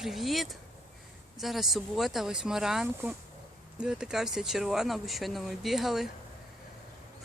привіт! Зараз субота, восьма ранку. Я така червона, бо щойно ми бігали.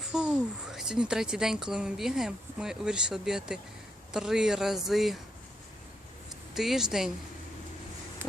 Фу, сьогодні третій день, коли ми бігаємо. Ми вирішили бігати три рази в тиждень.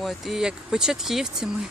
От, і як початківці ми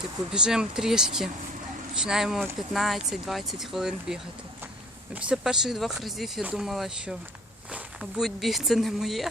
типу, біжимо трішки, починаємо 15-20 хвилин бігати. Ну, Після перших двох разів я думала, що, мабуть, біг це не моє.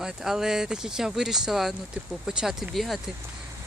От, але так як я вирішила ну, типу, почати бігати,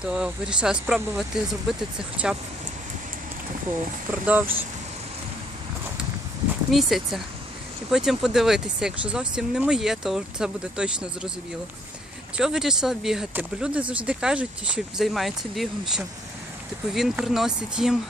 то вирішила спробувати зробити це хоча б типу, впродовж місяця. І потім подивитися, якщо зовсім не моє, то це буде точно зрозуміло. Чого вирішила бігати? Бо люди завжди кажуть, що займаються бігом, що типу, він приносить їм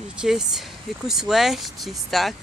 якесь, якусь легкість, так?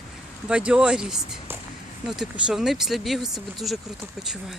бадьорість. Ну, типу, що вони після бігу себе дуже круто почувають.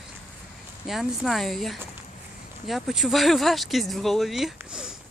Я не знаю, я, я почуваю важкість в голові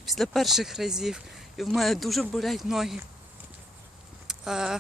після перших разів. І в мене дуже болять ноги. А,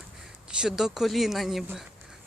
що до коліна ніби.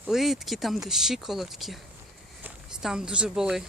Литки, там де щиколотки. Там дуже болить.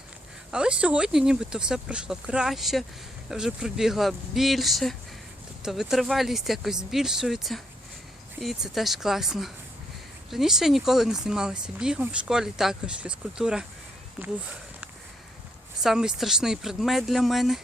Але сьогодні нібито все пройшло краще, я вже пробігла більше. Тобто витривалість якось збільшується. І це теж класно. Раніше я ніколи не займалася бігом. В школі також фізкультура був самий страшний предмет для мене.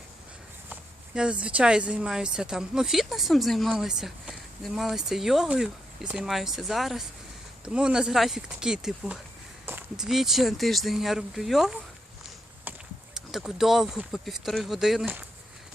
Я зазвичай займаюся там, ну, фітнесом займалася, займалася йогою і займаюся зараз. Тому у нас графік такий, типу, двічі на тиждень я роблю йогу. Таку довгу, по півтори години.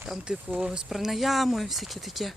Там, типу, з пранаямою, всяке таке.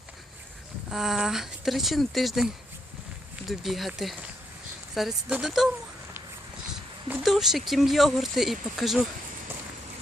А тричі на тиждень буду бігати. Зараз йду додому, в душ, яким йогурти і покажу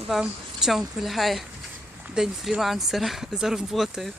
вам, в чому полягає день фрілансера за роботою.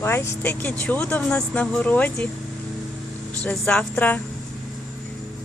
Бачите, яке чудо в нас на городі. Вже завтра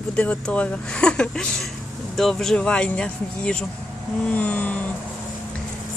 буде готове до вживання в їжу.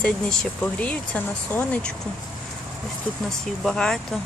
Сьогодні ще погріються на сонечку. Ось тут у нас їх багато.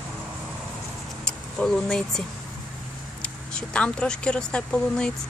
Полуниці. Ще там трошки росте полуниць.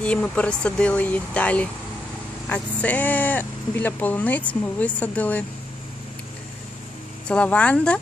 І ми пересадили їх далі. А це біля полуниць ми висадили це лаванда.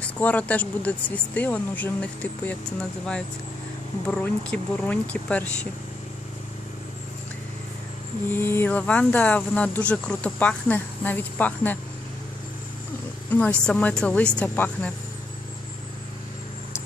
Скоро теж буде цвісти, воно вже в них, типу, як це називається, бруньки, буруньки перші. І лаванда, вона дуже круто пахне, навіть пахне, ну ось саме це листя пахне.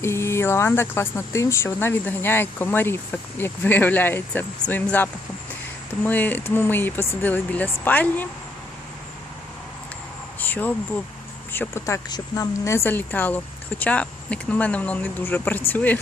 І лаванда класна тим, що вона відганяє комарів, як- виявляється, своїм запахом. Тому ми її посадили біля спальні, щоб, щоб отак, щоб нам не залітало. Хоча, як на мене, воно не дуже працює.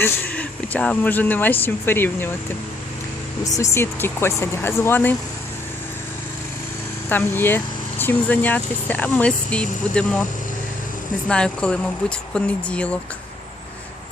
Хоча, може, нема з чим порівнювати. У сусідки косять газони. Там є чим зайнятися, а ми свій будемо, не знаю коли, мабуть, в понеділок.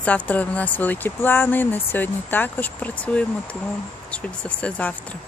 Завтра в нас великі плани, на сьогодні також працюємо, тому швидше за все завтра.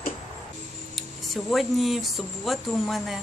Сьогодні, в суботу, у мене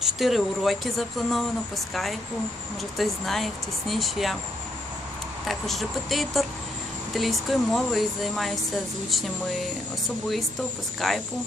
4 уроки заплановано по скайпу. Може хтось знає, що я також репетитор італійської мови і займаюся з учнями особисто по скайпу.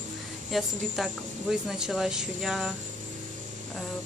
Я собі так визначила, що я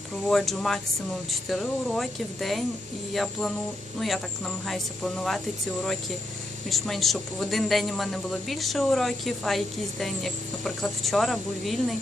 проводжу максимум 4 уроки в день, і я планую, ну я так намагаюся планувати ці уроки більш-менш, щоб в один день у мене було більше уроків, а якийсь день, як, наприклад, вчора був вільний,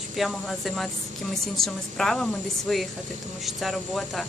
щоб я могла займатися якимись іншими справами, десь виїхати, тому що ця робота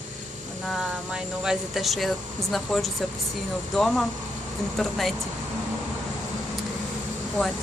вона має на увазі те, що я знаходжуся постійно вдома в інтернеті. От. Е,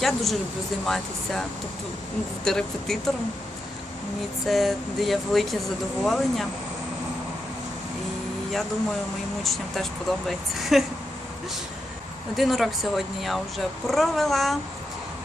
Я дуже люблю займатися, тобто ну, бути репетитором. Мені це дає велике задоволення. І я думаю, моїм учням теж подобається. Один урок сьогодні я вже провела.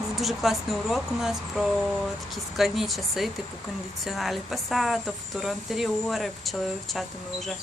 Був дуже класний урок у нас про такі складні часи, типу кондиціоналі пасато, футуро антеріоре. Почали вивчати ми вже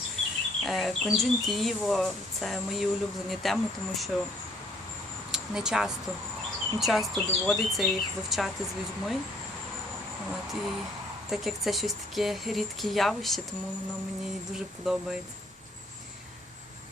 е, конджунтіво. Це мої улюблені теми, тому що не часто, не часто доводиться їх вивчати з людьми. От, і так як це щось таке рідке явище, тому воно мені дуже подобається.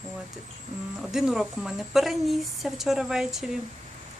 От. Один урок у мене перенісся вчора ввечері.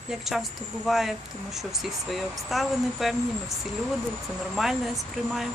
як часто буває, тому що у всіх свої обставини певні, ми всі люди, це нормально, я сприймаю.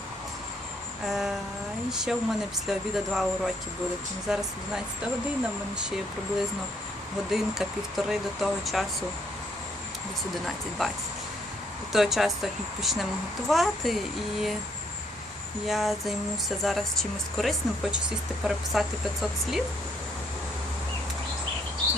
Е, і ще у мене після обіду два уроки буде. Зараз 11 година, в мене ще є приблизно годинка, півтори до того часу, десь 11.20. До того часу як ми почнемо готувати і я займуся зараз чимось корисним, хочу сісти переписати 500 слів,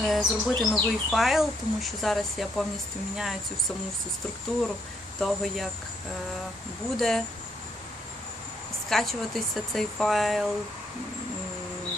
е, зробити новий файл, тому що зараз я повністю міняю цю саму всю структуру того, як е, буде скачуватися цей файл,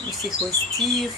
усіх листів.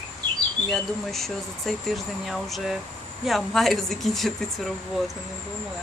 Я думаю, що за цей тиждень я вже я маю закінчити цю роботу, не думаю,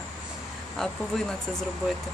повинна це зробити.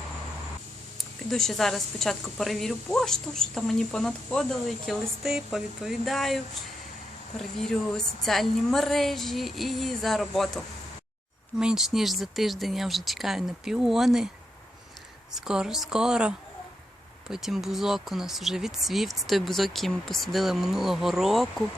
Піду ще зараз спочатку перевірю пошту, що там мені понадходили, які листи, повідповідаю, перевірю соціальні мережі і за роботу. Менш ніж за тиждень я вже чекаю на піони. Скоро, скоро. Потім бузок у нас вже відцвів. Це той бузок, який ми посадили минулого року.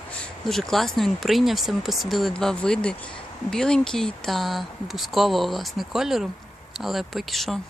Дуже класно він прийнявся. Ми посадили два види: біленький та бузкового власне кольору. Але поки що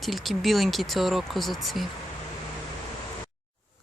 тільки біленький цього року зацвів.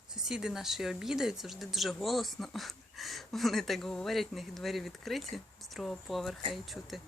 Сусіди наші обідають завжди дуже голосно. Вони так говорять, в них двері відкриті з другого поверха і чути.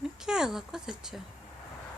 Мікела, козаче.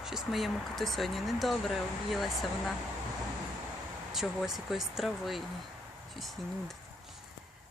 Щось моєму коту сьогодні недобре, об'їлася вона чогось, якоїсь трави, щось їй.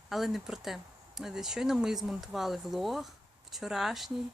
Але не про те. Щойно ми змонтували влог вчорашній.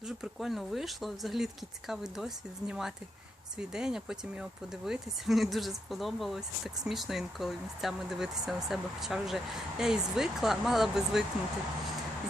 Дуже прикольно вийшло. Взагалі такий цікавий досвід знімати свій день, а потім його подивитися. Мені дуже сподобалося. Так смішно інколи місцями дивитися на себе, хоча вже я і звикла, мала би звикнути,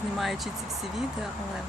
знімаючи ці всі відео, але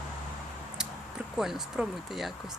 прикольно, спробуйте якось.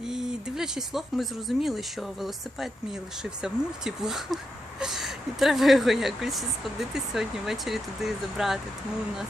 І дивлячись влог, ми зрозуміли, що велосипед мій лишився в мультіпло. І треба його якось сходити сьогодні ввечері туди і забрати. Тому у нас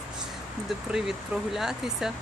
буде привід прогулятися.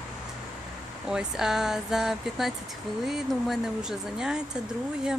Ось, а за 15 хвилин у мене вже заняття, друге.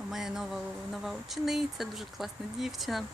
У мене нова, нова учениця, дуже класна дівчина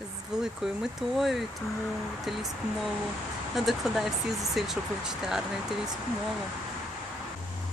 з великою метою, тому італійську мову докладає всіх зусиль, щоб вивчити гарну італійську мову.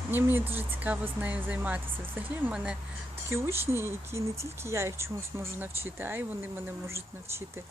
Мені, мені дуже цікаво з нею займатися. Взагалі в мене такі учні, які не тільки я їх чомусь можу навчити, а й вони мене можуть навчити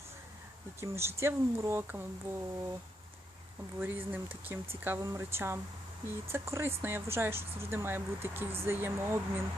якимось життєвим урокам або, або різним таким цікавим речам. І це корисно. Я вважаю, що завжди має бути якийсь взаємообмін.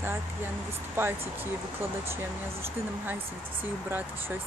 Так, я не виступаю тільки викладачем, я завжди намагаюся від всіх брати щось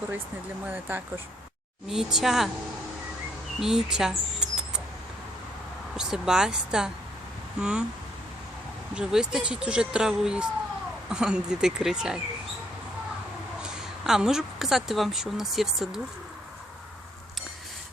корисне для мене також. Міча, Міча. М? Вже вистачить уже траву їсти. Діти кричать. А, можу показати вам, що у нас є в саду.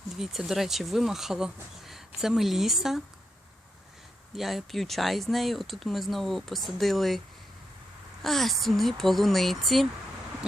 Дивіться, до речі, вимахало. Це меліса. Я п'ю чай з нею. Отут ми знову посадили а, суни полуниці.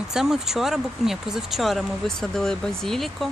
Оце ми вчора, бо ні, позавчора ми висадили базіліко.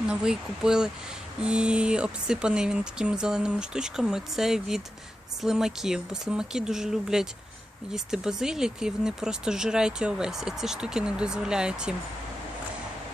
Новий купили. І обсипаний він такими зеленими штучками. Це від слимаків, бо слимаки дуже люблять їсти базилік і вони просто зжирають його весь. А ці штуки не дозволяють їм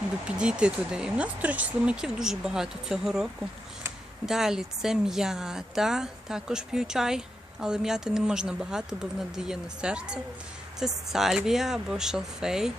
якби, підійти туди. І в нас, слимаків дуже багато цього року. Далі це м'ята, також п'ю чай, але м'яти не можна багато, бо вона дає на серце. Це сальвія або шалфей.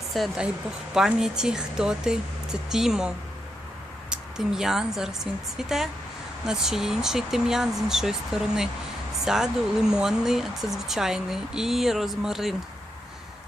Це дай Бог пам'яті, хто ти. Це Тімо. Тим'ян, зараз він цвіте. У нас ще є інший тим'ян з іншої сторони саду, лимонний, а це звичайний, і розмарин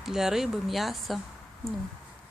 для риби, м'яса. Ну,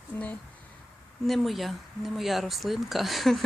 не, не моя, не моя рослинка.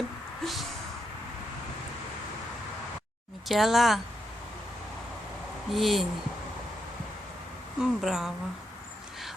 Мікела. Єнь. Браво.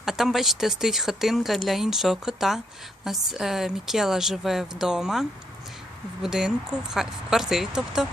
А там, бачите, стоїть хатинка для іншого кота. У нас е, Мікела живе вдома, в будинку, в, ха- в квартирі, тобто.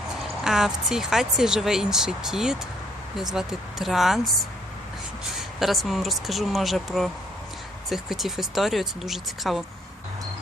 А в цій хатці живе інший кіт. Його звати Транс. Зараз вам розкажу, може, про цих котів історію. Це дуже цікаво.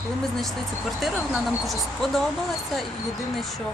Коли ми знайшли цю квартиру, вона нам дуже сподобалася. Єдине, що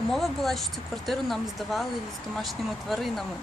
умова була, що цю квартиру нам здавали з домашніми тваринами.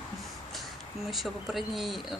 Тому що попередній е,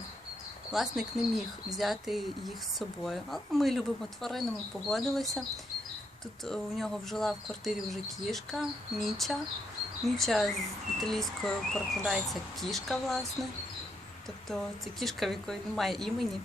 власник не міг взяти їх з собою. Але ми любимо тварин, ми погодилися. Тут е, у нього вжила в квартирі вже кішка, Міча. Міча з італійською перекладається кішка, власне. Тобто це кішка, в якої немає імені.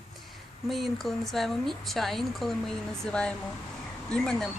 Ми її інколи називаємо Міча, а інколи ми її називаємо іменем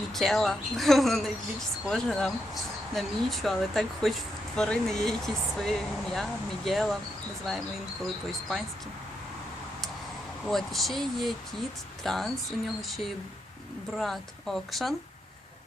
Мікела. Вона найбільш схожа на, на Мічу, але так хоч в тварини є якесь своє ім'я, Мігела, називаємо інколи по-іспанськи. От, і ще є кіт транс, у нього ще є брат Окшан.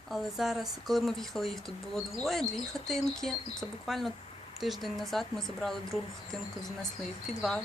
Але зараз, коли ми в'їхали, їх тут було двоє, дві хатинки. Це буквально тиждень назад ми забрали другу хатинку, занесли її в підвал.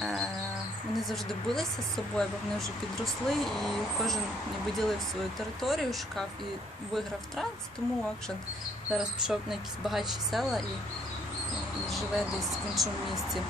Е, Вони завжди билися з собою, бо вони вже підросли, і кожен ніби ділив свою територію, шукав і виграв транс, тому Окшан зараз пішов на якісь багатші села і, і живе десь в іншому місці.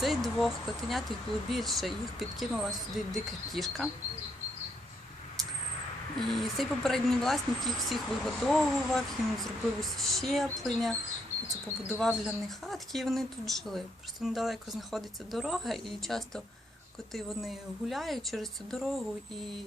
Цих двох котенят їх було більше, їх підкинула сюди дика кішка. І цей попередній власник їх всіх вигодовував, їм зробив усі щеплення, це побудував для них хатки, і вони тут жили. Просто недалеко знаходиться дорога, і часто коти вони гуляють через цю дорогу, і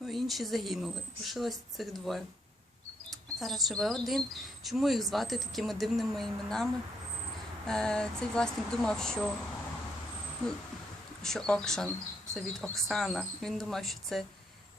ну, інші загинули. Лишилось цих двоє. Зараз живе один. Чому їх звати такими дивними іменами? Е, Цей власник думав, що, ну, що Окшан це від Оксана. Він думав, що це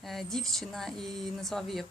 е, дівчина і назвав її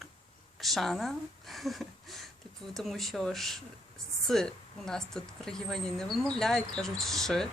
Кшана. Тому що ж с у нас тут в регіоні не вимовляють, кажуть ш,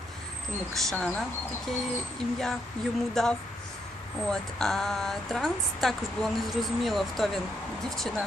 тому Кшана таке ім'я йому дав. От, а транс також було незрозуміло, хто він, дівчина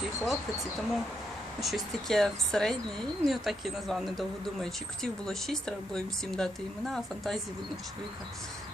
чи хлопець, і тому щось таке середнє, і він так і назвав, недовго думаючи. Котів було шість, треба було їм всім дати імена, а фантазії в чоловіка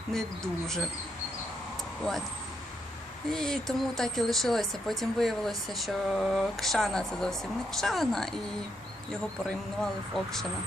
не дуже. От. І тому так і лишилося. Потім виявилося, що Кшана це зовсім не Кшана, і його перейменували в Окшана.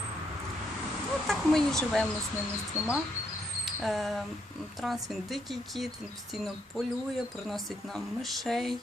Ну, так ми і живемо з ними з двома. Е, Транс він дикий кіт, він постійно полює, приносить нам мишей.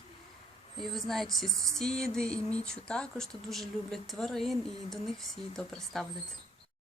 Його знають всі сусіди, і Мічу також тут дуже люблять тварин, і до них всі добре ставляться.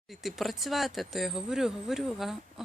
Йти працювати, то я говорю, говорю, а,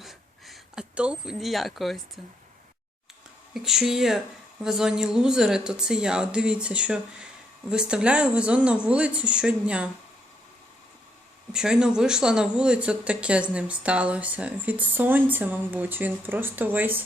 а толку ніякого. Якщо є вазонні лузери, то це я. От дивіться, що виставляю вазон на вулицю щодня. Щойно вийшла на вулицю, от таке з ним сталося. Від сонця, мабуть, він просто весь,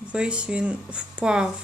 весь він впав.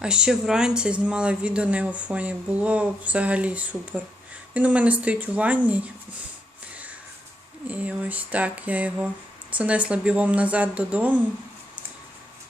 А ще вранці знімала відео на його фоні. Було взагалі супер. Він у мене стоїть у ванній. І ось так я його занесла бігом назад додому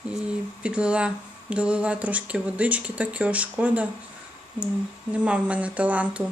і підлила, долила трошки водички, так його шкода. Нема в мене таланту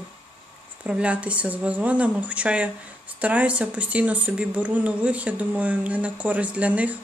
вправлятися з вазонами, хоча я стараюся постійно собі беру нових, я думаю, не на користь для них,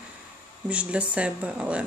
більш для себе, але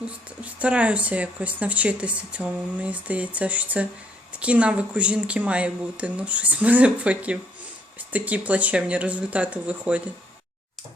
ну, стараюся якось навчитися цьому. Мені здається, що це такий навик у жінки має бути. Ну, щось мене поки ось такі плачевні результати виходять.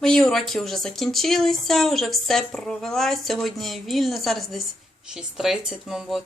Мої уроки вже закінчилися, вже все провела. Сьогодні я вільна, зараз десь 6.30, мабуть.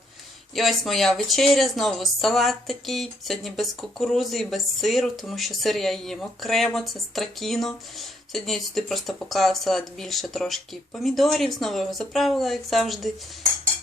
І ось моя вечеря, знову салат такий. Сьогодні без кукурузи і без сиру, тому що сир я їм окремо, це стракіно. Сьогодні я сюди просто поклала в салат більше трошки помідорів, знову його заправила, як завжди.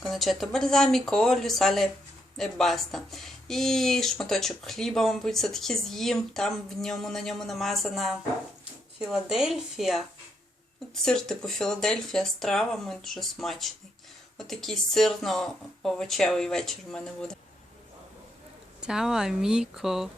Коночето бальзаміко, олю, сале e баста. І шматочок хліба, мабуть, все-таки з'їм. Там в ньому на ньому намазана Філадельфія. Сир типу Філадельфія з травами дуже смачний. Отакий сирно-овочевий вечір в мене буде. Чао, аміко.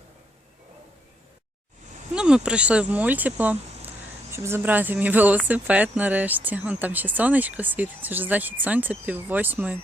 Ну, ми прийшли в мультипло, щоб забрати мій велосипед нарешті. Вон там ще сонечко світить, вже захід сонця пів восьмої.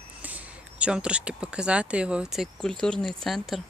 Хочу вам трошки показати його, цей культурний центр.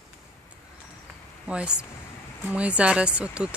Ось. Ми зараз отут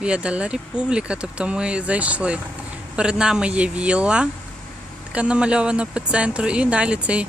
Della Repubblica, тобто ми зайшли. Перед нами є вілла, така намальована по центру, і далі цей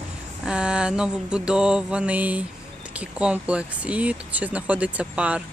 е, новобудований такий комплекс. І тут ще знаходиться парк.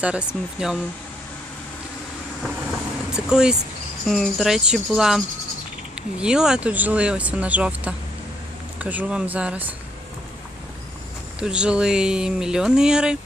Зараз ми в ньому. Це колись, до речі, була вілла, тут жили, ось вона жовта. Кажу вам зараз. Тут жили мільйонери.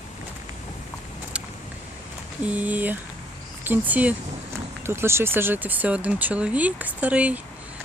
І в кінці тут лишився жити всього один чоловік старий.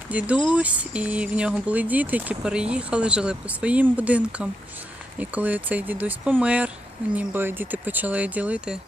дідусь, і в нього були діти, які переїхали, жили по своїм будинкам. І коли цей дідусь помер, ніби діти почали ділити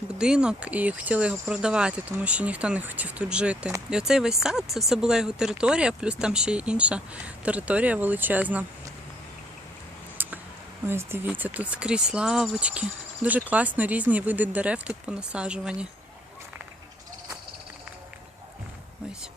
будинок і хотіли його продавати, тому що ніхто не хотів тут жити. І оцей весь сад це все була його територія, плюс там ще й інша територія величезна. Ось дивіться, тут скрізь лавочки. Дуже класно, різні види дерев тут понасаджувані. Ось.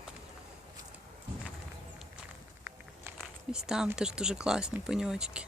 Ось там теж дуже класні пеньочки.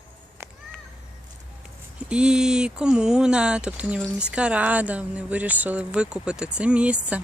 І комуна, тобто ніби міська рада, вони вирішили викупити це місце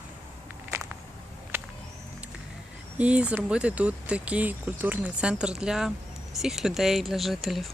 і зробити тут такий культурний центр для всіх людей, для жителів.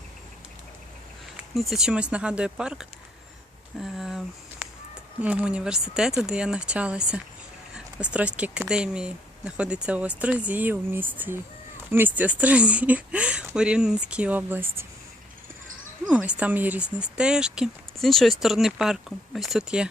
Мені це чимось нагадує парк мого університету, де я навчалася. В Острозькій академії знаходиться в Острозі, у місті, в місті Острозі, у Рівненській області. Ну, ось там є різні стежки. З іншої сторони парку, ось тут є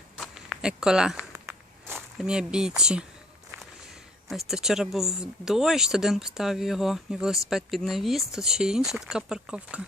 екола, там є бічі. Ось це вчора був дощ, студент поставив його, мій велосипед під навіс, тут ще інша така парковка.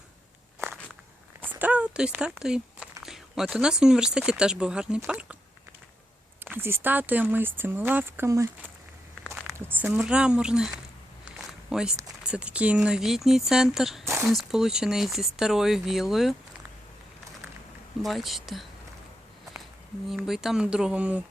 Статуї, статуї. От у нас в університеті теж був гарний парк. Зі статуями, з цими лавками. Тут це мраморне. Ось це такий новітній центр. Він сполучений зі старою вілою. Бачите? Ніби і там на другому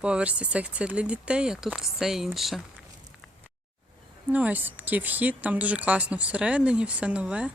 поверсі секція для дітей, а тут все інше. Ну, ось такий вхід, там дуже класно всередині, все нове.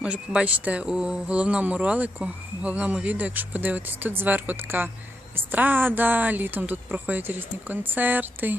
Може побачите у головному ролику, в головному відео, якщо подивитись, тут зверху така естрада, літом тут проходять різні концерти.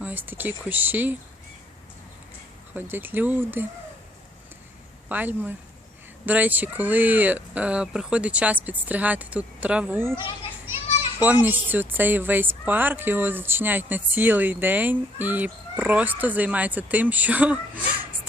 Ось такі кущі. Ходять люди, пальми. До речі, коли е, приходить час підстригати тут траву, повністю цей весь парк його зачиняють на цілий день і просто займаються тим, що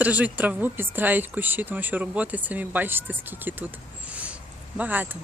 стрижуть траву, підстрають кущі, тому що роботи самі бачите, скільки тут. Багато.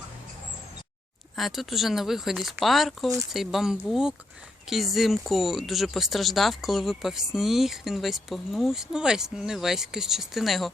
А тут уже на виході з парку цей бамбук, який зимку дуже постраждав, коли випав сніг, він весь погнувся. Ну, весь, не весь, якась частина його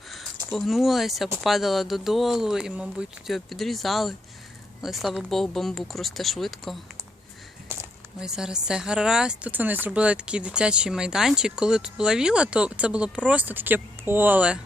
погнулася, попадала додолу і, мабуть, тут його підрізали. Але слава Богу, бамбук росте швидко. Ось зараз все гаразд. Тут вони зробили такий дитячий майданчик. Коли тут була віла, то це було просто таке поле.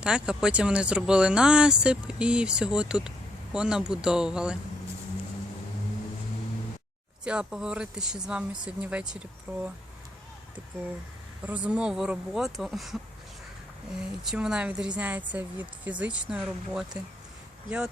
Так, а потім вони зробили насип і всього тут понабудовували. Хотіла поговорити ще з вами сьогодні ввечері про типу розумову роботу. Е, Чим вона відрізняється від фізичної роботи. Я от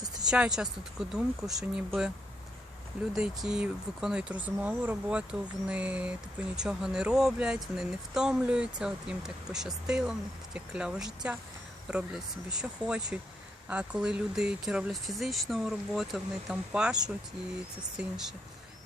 зустрічаю часто таку думку, що ніби люди, які виконують розумову роботу, вони типу нічого не роблять, вони не втомлюються, от їм так пощастило, в них таке кляве життя, роблять собі, що хочуть. А коли люди, які роблять фізичну роботу, вони там пашуть і це все інше.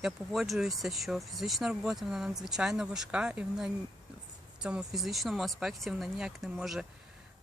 Я погоджуюся, що фізична робота вона надзвичайно важка, і вона в цьому фізичному аспекті вона ніяк не може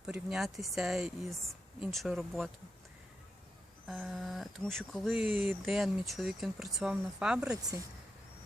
порівнятися із іншою роботою. Е, Тому що коли Ден, мій чоловік, він працював на фабриці,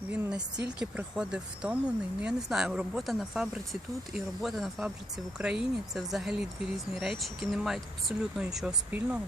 він настільки приходив втомлений. Ну я не знаю, робота на фабриці тут і робота на фабриці в Україні це взагалі дві різні речі, які не мають абсолютно нічого спільного.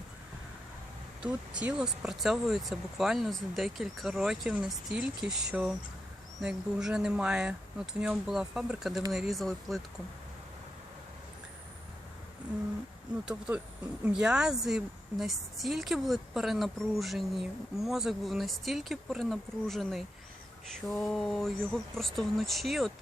Тут тіло спрацьовується буквально за декілька років настільки, що ну, якби вже немає. От в ньому була фабрика, де вони різали плитку. Ну, тобто м'язи настільки були перенапружені, мозок був настільки перенапружений, що його просто вночі от,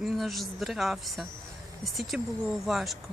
він аж здригався. Настільки було важко.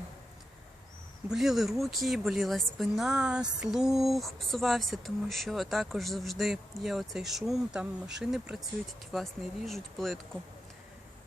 Боліли руки, боліла спина, слух псувався, тому що також завжди є оцей шум, там машини працюють, які власне ріжуть плитку.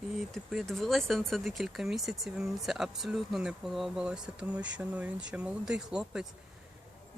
І типу я дивилася на це декілька місяців, і мені це абсолютно не подобалося, тому що ну він ще молодий хлопець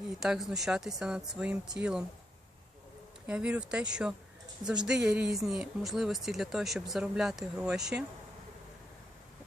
і так знущатися над своїм тілом. Я вірю в те, що завжди є різні можливості для того, щоб заробляти гроші.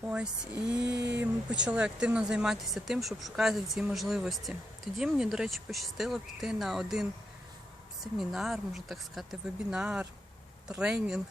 Ось, і ми почали активно займатися тим, щоб шукати ці можливості. Тоді мені, до речі, пощастило піти на один семінар, можна так сказати, вебінар, тренінг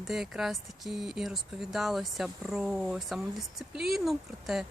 де якраз таки і розповідалося про самодисципліну, про те,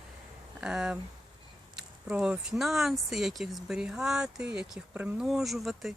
е, про фінанси, як їх зберігати, як їх примножувати.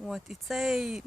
От, і цей,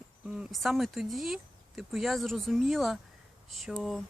саме тоді, типу, я зрозуміла, що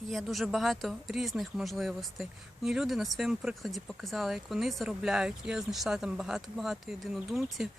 є дуже багато різних можливостей. Мені люди на своєму прикладі показали, як вони заробляють. Я знайшла там багато-багато єдинодумців,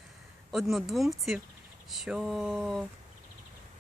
однодумців, що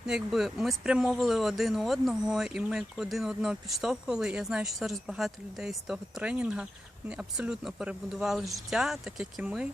якби ми спрямовували один одного, і ми один одного підштовхували. Я знаю, що зараз багато людей з того тренінгу вони абсолютно перебудували життя, так як і ми,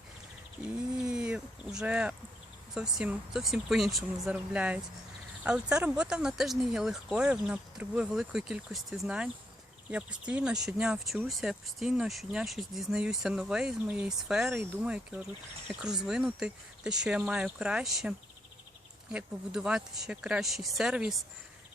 і вже зовсім, зовсім по-іншому заробляють. Але ця робота вона теж не є легкою, вона потребує великої кількості знань. Я постійно щодня вчуся, я постійно щодня щось дізнаюся нове із моєї сфери і думаю, як розвинути те, що я маю краще, як побудувати ще кращий сервіс.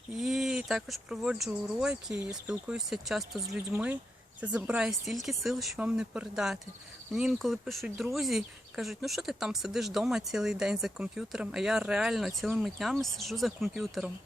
І також проводжу уроки і спілкуюся часто з людьми. Це забирає стільки сил, що вам не передати. Мені інколи пишуть друзі, кажуть, ну що ти там сидиш вдома цілий день за комп'ютером, а я реально цілими днями сиджу за комп'ютером.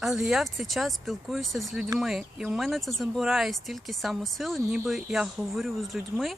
Але я в цей час спілкуюся з людьми, і у мене це забирає стільки самосил, ніби я говорю з людьми,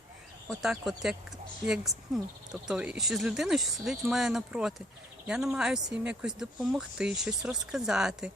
отак, от як, як ну, тобто, і з людиною, що сидить в мене напроти. Я намагаюся їм якось допомогти, щось розказати.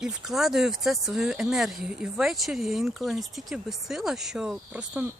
І вкладаю в це свою енергію. І ввечері я інколи настільки безсила, що просто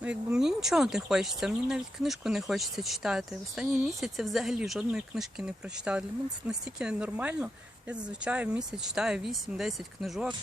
ну, якби мені нічого не хочеться, мені навіть книжку не хочеться читати. В останній місяць взагалі жодної книжки не прочитала. Для мене це настільки ненормально. Я зазвичай в місяць читаю 8-10 книжок.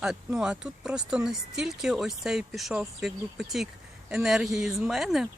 А, ну, а тут просто настільки ось цей пішов якби потік енергії з мене,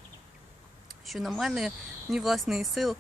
що на мене ні власної сил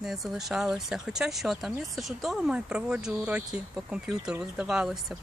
не залишалося. Хоча що там, я сиджу вдома і проводжу уроки по комп'ютеру, здавалося б.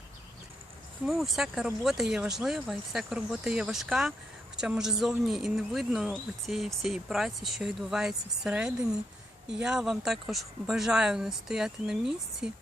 Тому всяка робота є важлива і всяка робота є важка, хоча може зовні і не видно цієї всієї праці, що відбувається всередині. І я вам також бажаю не стояти на місці,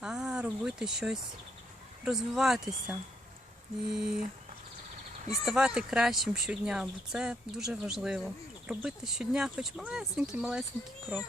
а робити щось, розвиватися і, і ставати кращим щодня, бо це дуже важливо. Робити щодня хоч малесенький, малесенький крок.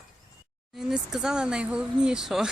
І не сказала найголовнішого,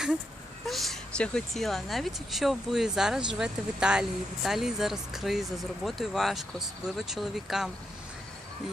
що хотіла. Навіть якщо ви зараз живете в Італії, в Італії зараз криза, з роботою важко, особливо чоловікам. І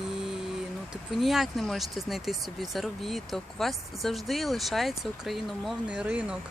ну, типу, ніяк не можете знайти собі заробіток. У вас завжди лишається україномовний ринок.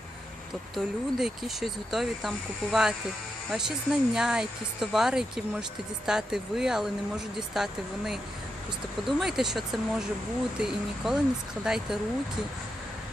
Тобто люди, які щось готові там купувати. Ваші знання, якісь товари, які можете дістати ви, але не можуть дістати вони. Просто подумайте, що це може бути, і ніколи не складайте руки.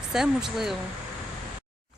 Все можливо.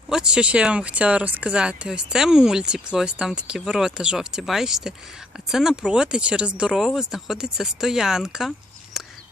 От що ще я вам хотіла розказати. Ось це мультіпло, ось там такі ворота жовті, бачите? А це напроти, через дорогу знаходиться стоянка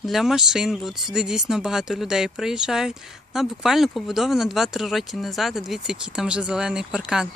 для машин, бо сюди дійсно багато людей приїжджають. Вона буквально побудована 2-3 роки назад, дивіться, який там вже зелений паркан.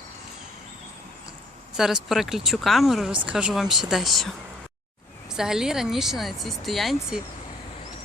Зараз переключу камеру, розкажу вам ще дещо. Взагалі раніше на цій стоянці,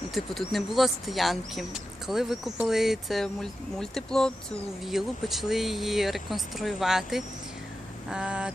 ну, типу, тут не було стоянки. Коли викупили це муль- мультипло, цю вілу, почали її реконструювати.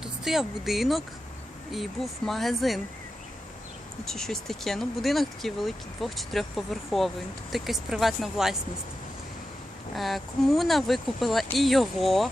Тут стояв будинок і був магазин. Чи щось таке. Ну, будинок такий великий, двох чи трьохповерховий. Тут якась приватна власність. Е, Комуна викупила і його,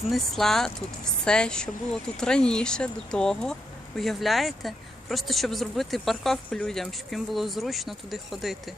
знесла тут все, що було тут раніше до того. Уявляєте? Просто щоб зробити парковку людям, щоб їм було зручно туди ходити.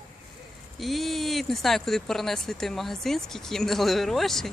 І не знаю, куди перенесли той магазин, скільки їм дали грошей.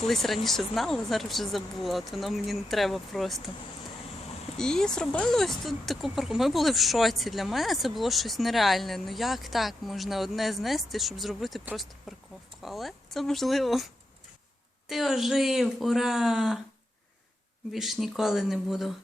Колись раніше знала, зараз вже забула, от воно мені не треба просто. І зробили ось тут таку парку. Ми були в шоці. Для мене це було щось нереальне. Ну як так можна одне знести, щоб зробити просто парковку? Але це можливо. Ти ожив, ура! Більш ніколи не буду.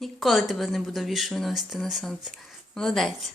Ніколи тебе не буду більше виносити на сонце. Молодець.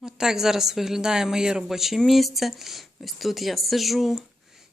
Отак зараз виглядає моє робоче місце. Ось тут я сижу.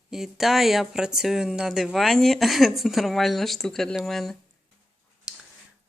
І так, я працюю на дивані. Це нормальна штука для мене.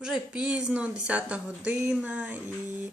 Вже пізно, 10 година, і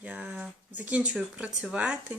я закінчую працювати.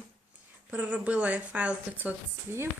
Переробила я файл 500 слів.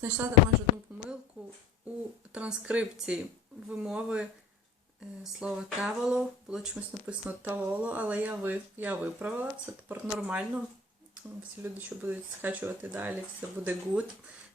Знайшла майже одну помилку у транскрипції вимови е, слова таволо. Було чомусь написано таволо, але я, ви, я виправила, це тепер нормально. Всі люди, що будуть скачувати далі, все буде good.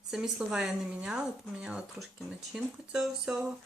Самі слова я не міняла, поміняла трошки начинку цього всього.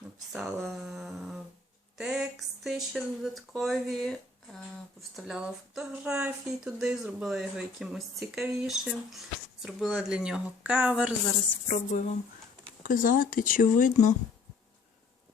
Написала тексти ще додаткові, повставляла фотографії туди, зробила його якимось цікавішим. Зробила для нього кавер. Зараз спробую вам показати, чи видно.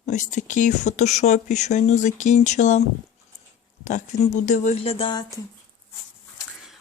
Ось такий в фотошопі щойно закінчила. Так він буде виглядати.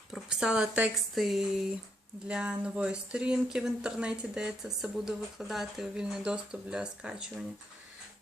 Прописала тексти для нової сторінки в інтернеті, де я це все буду викладати у вільний доступ для скачування.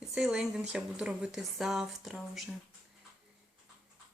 І цей лендінг я буду робити завтра вже.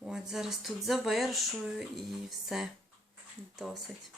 От, зараз тут завершую і все. Досить.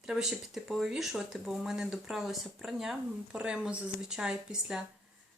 Треба ще піти повивішувати, бо у мене допралося прання. Поремо зазвичай після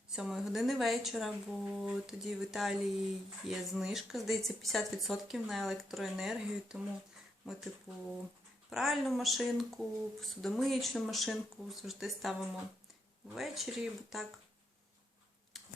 7 години вечора, бо тоді в Італії є знижка, здається, 50% на електроенергію, тому ми, типу, пральну машинку, посудомиючну машинку завжди ставимо ввечері, бо так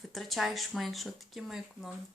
витрачаєш менше. От такі ми економимо.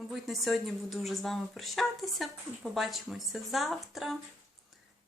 Мабуть, на сьогодні буду вже з вами прощатися. Побачимося завтра.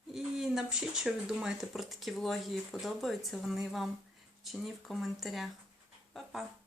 І напишіть, що ви думаєте про такі влоги, подобаються вони вам чи ні в коментарях. Па-па!